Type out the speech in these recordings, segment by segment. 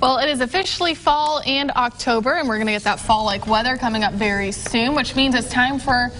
Well, it is officially fall and October, and we're going to get that fall-like weather coming up very soon, which means it's time for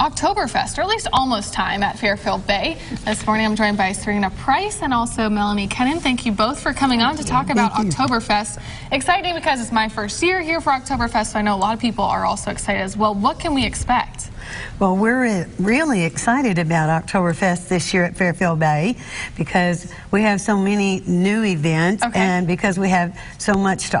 Oktoberfest, or at least almost time at Fairfield Bay. This morning I'm joined by Serena Price and also Melanie Kennan. Thank you both for coming on to talk about Oktoberfest. Exciting because it's my first year here for Oktoberfest, so I know a lot of people are also excited as well. What can we expect? Well, we're uh, really excited about Oktoberfest this year at Fairfield Bay because we have so many new events Okay. and because we have so much to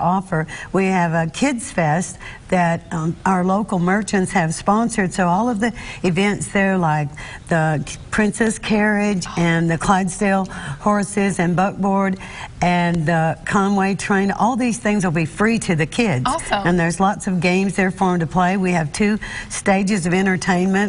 offer. We have a Kids Fest that um, our local merchants have sponsored. So all of the events there, like the Princess Carriage and the Clydesdale horses and buckboard and the Conway train, all these things will be free to the kids. Awesome. And there's lots of games there for them to play. We have two stages of entertainment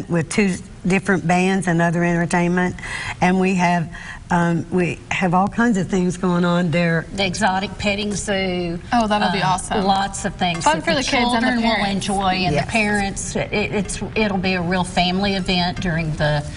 with two different bands and other entertainment, and we have um, we have all kinds of things going on there. the exotic petting zoo. Oh, that'll be awesome. Lots of things Fun that for the kids and the children will parents. enjoy, and Yes. the parents. It, it's it'll be a real family event during the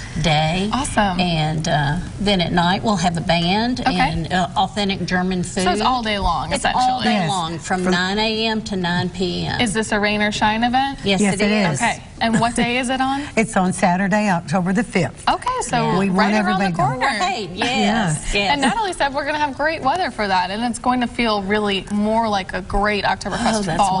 day. Awesome. And uh, then at night we'll have a band Okay. and uh, authentic German food. So it's all day long, It's essentially. all day Yes. long, from, From- 9 a.m. to 9 p.m. Is this a rain or shine event? yes, Yes, it it is. is. Okay. And what day is it on? It's on Saturday, October the 5th. Okay, so Yeah. We right want around the corner. Right, yes, yes. And Natalie said we're going to have great weather for that, and it's going to feel really more like a great Oktoberfest Oh, that's fall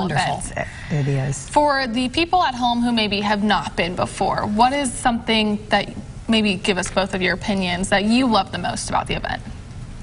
wonderful. event. It is. For the people at home who maybe have not been before, what is something that maybe give us both of your opinions that you love the most about the event?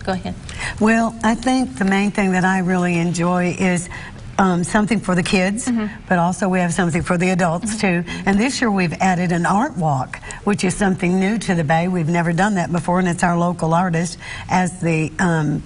Go ahead. Well, I think the main thing that I really enjoy is um, something for the kids, but also we have something for the adults too. And this year we've added an art walk, which is something new to the Bay. We've never done that before, and it's our local artist. As the um,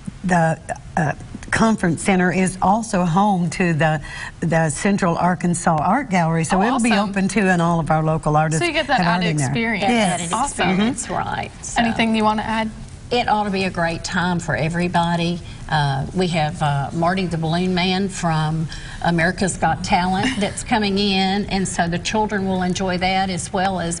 the uh, conference center is also home to the the Central Arkansas Art Gallery, so Oh, it'll be open to, and all of our local artists. So you get that have art added in there. experience. That Yes. added Awesome. experience, right. So- Anything you want to add? It ought to be a great time for everybody. Uh, we have uh, Marty the Balloon Man from America's Got Talent that's coming in, and so the children will enjoy that as well as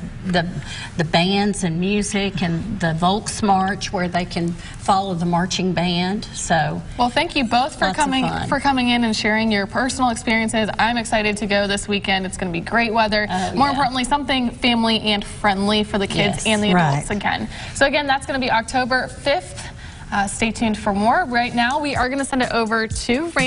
the the bands and music and the Volksmarch where they can follow the marching band. So Well, thank you both for coming for coming in and sharing your personal experiences. I'm excited to go this weekend. It's going to be great weather. Oh, More yeah. importantly, something family and friendly for the kids Yes. and the adults Right. again. So again, that's going to be October 5th. Uh, stay tuned for more. Right now, we are going to send it over to Ray.